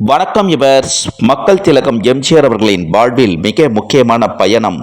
வணக்கம் இவர் மக்கள் திலகம் எம்ஜிஆர் அவர்களின் வாழ்வில் மிக முக்கியமான பயணம்.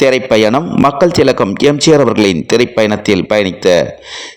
திரைப்பயணம் மக்கள் திலகம் எம்ஜிஆர் அவர்களின் திரைப்பயணத்தில் பயணித்த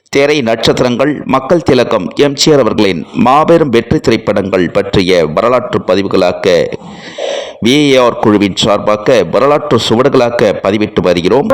திரை நட்சத்திரங்கள் மக்கள் திலகம் எம்ஜிஆர் அவர்களின் மாபெரும் வெற்றி திரைப்படங்கள் பற்றிய வரலாற்று பதிவுகளாக விஏஆர் குழுவின் சார்பாக வரலாற்று சுவடுகளாக பதிவிட்டு வருகிறோம்.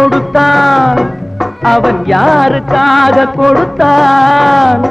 அவன் யாருக்காக கொடுத்தான்?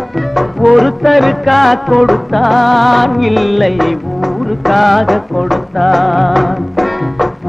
ஒருத்தருக்கா கொடுத்தான்? இல்லை ஊருக்காக கொடுத்தான்.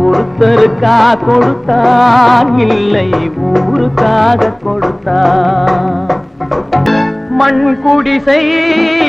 ஒருத்தருக்கா கொடுத்தான்? இல்லை ஊருக்காக கொடுத்தான். மண் குடிசை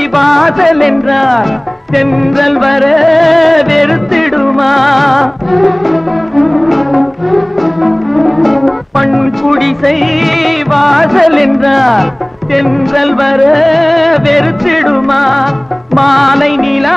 வாசல் என்றார் தென்றல் வர வெறுத்திடுமா? உன் குடிசை வாசல் என்றார் தென்றல் வர வெறுத்திடுமா? மாலை நிலா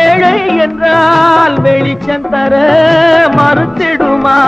ஏழை என்றால் வெளிச்சம் தர மறுத்திடுமா?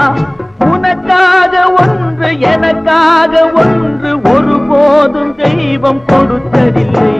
உனக்காக ஒன்று எனக்காக ஒன்று ஒருபோதும் தெய்வம் கொடுத்ததில்லை.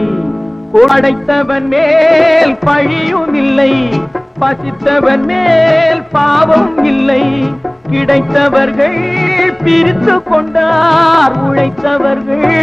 படைத்தவன் மேல் பழியும் இல்லை பசித்தவன் மேல் பாவம் இல்லை. கிடைத்தவர்கள் பிரித்து கொண்டார். உழைத்தவர்கள்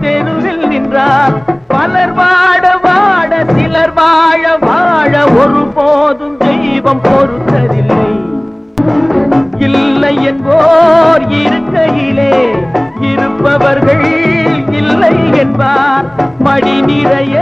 தெருவில் நின்றார். பலர் வாட வாட சிலர் வாழ வாழ ஒருபோதும் தெய்வம் பொறுத்ததில்லை. இல்லை என்போர் இருக்கையிலே இருப்பவர்கள் இல்லை என்பார். மடி நிறைய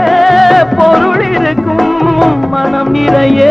பொருள் இருக்கும் மனம் நிறைய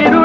இரு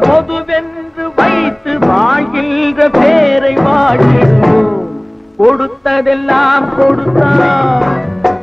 பொதுவென்று வைத்து வாழ்கின்ற பேரை வாழ்கின்றோம் கொடுத்ததெல்லாம் கொடுத்தான்.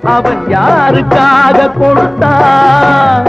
அவன் யாருக்காக கொடுத்தான்?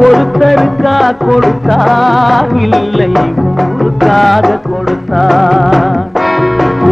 ஒருத்தருக்கா கொடுத்தான். இல்லை ஊருக்காக கொடுத்தான்.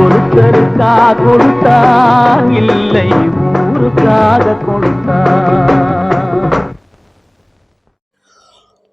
ஒருத்தருக்கா கொடுத்தான். இல்லை ஊருக்காக கொடுத்தான்.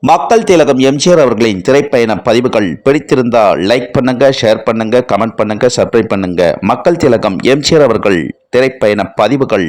மக்கள் திலகம் எம்ஜிஆர் அவர்களின் திரைப்பயண பதிவுகள் பிடித்திருந்தால் லைக் பண்ணுங்க ஷேர் பண்ணுங்க கமெண்ட் பண்ணுங்க சப்ஸ்கிரைப் பண்ணுங்க. மக்கள் திலகம் எம்ஜிஆர் அவர்கள் திரைப்பயண பதிவுகள்.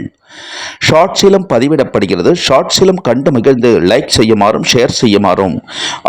ஷார்ட்ஸிலும் பதிவிடப்படுகிறது. ஷார்ட்ஸிலும் கண்டு மகிழ்ந்து லைக் செய்யுமாறும் ஷேர் செய்யுமாறும்.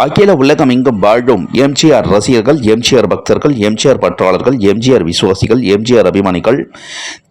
அகில உலகம் எங்கும் வாழும் எம்ஜிஆர் ரசிகர்கள் எம்ஜிஆர் பக்தர்கள் எம்ஜிஆர் பற்றாளர்கள் எம்ஜிஆர் விசுவாசிகள் எம்ஜிஆர் அபிமானிகள்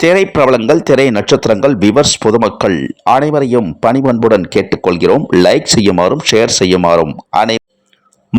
திரை பிரபலங்கள் திரை நட்சத்திரங்கள் விவர்ஸ் பொதுமக்கள் அனைவரையும் பணிவன்புடன் கேட்டுக்கொள்கிறோம். லைக் செய்யுமாறும் ஷேர் செய்யுமாறும். அனை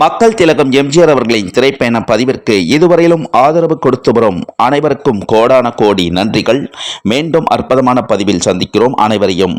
மக்கள் திலகம் எம்ஜிஆர் அவர்களின் திரைப்பயண பதிவிற்கு இதுவரையிலும் ஆதரவு கொடுத்து வரும் அனைவருக்கும் கோடான கோடி நன்றிகள். மீண்டும் அற்புதமான பதிவில் சந்திக்கிறோம் அனைவரையும்.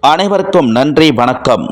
அனைவருக்கும் நன்றி வணக்கம்.